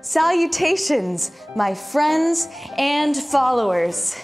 Salutations, my friends and followers.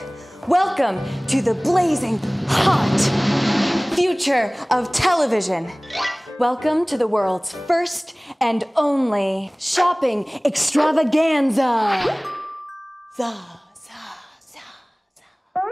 Welcome to the blazing hot future of television. Welcome to the world's first and only shopping extravaganza. Za, za.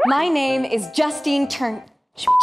My name is Justine Turn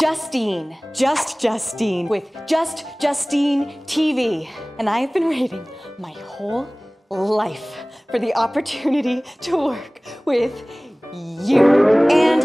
Justine, just Justine, with Just Justine TV. And I have been waiting my whole life for the opportunity to work with you and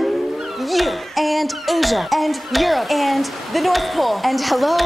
you and Asia and Europe and the North Pole and hello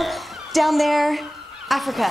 down there, Africa.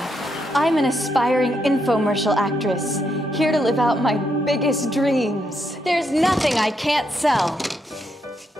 I'm an aspiring infomercial actress, here to live out my biggest dreams. There's nothing I can't sell.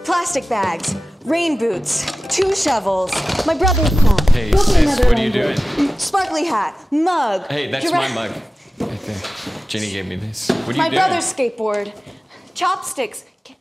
Plastic bags, rain boots, two shovels, my brother's hat. Hey, book sis, what are you language, Sparkly hat, mug. Hey, that's giraffe- my mug. I think Jenny gave me this. What are My you doing? My brother's skateboard. Chopsticks. Get-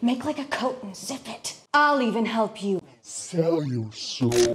Make like a coat and zip it. I'll even help you. Sell your soul. Wait,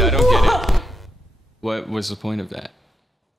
I don't get it. What was the point of that?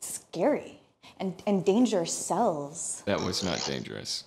Scary. And, and danger sells. That was not dangerous.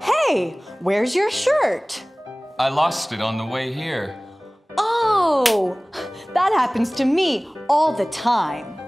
Hey, where's your shirt? I lost it on the way here. Oh, that happens to me all the time.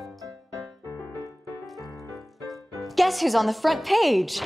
Guess who's on the front page?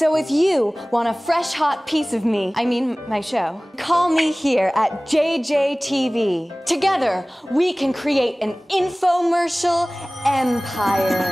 So if you want a fresh hot piece of me, I mean my show, call me here at JJTV. Together, we can create an infomercial empire.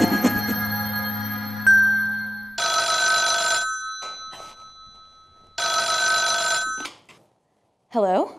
Hello?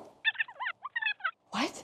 What?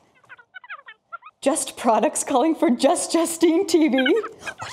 Just products calling for Just Justine TV? What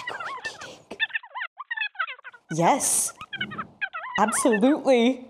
a. Yes, absolutely.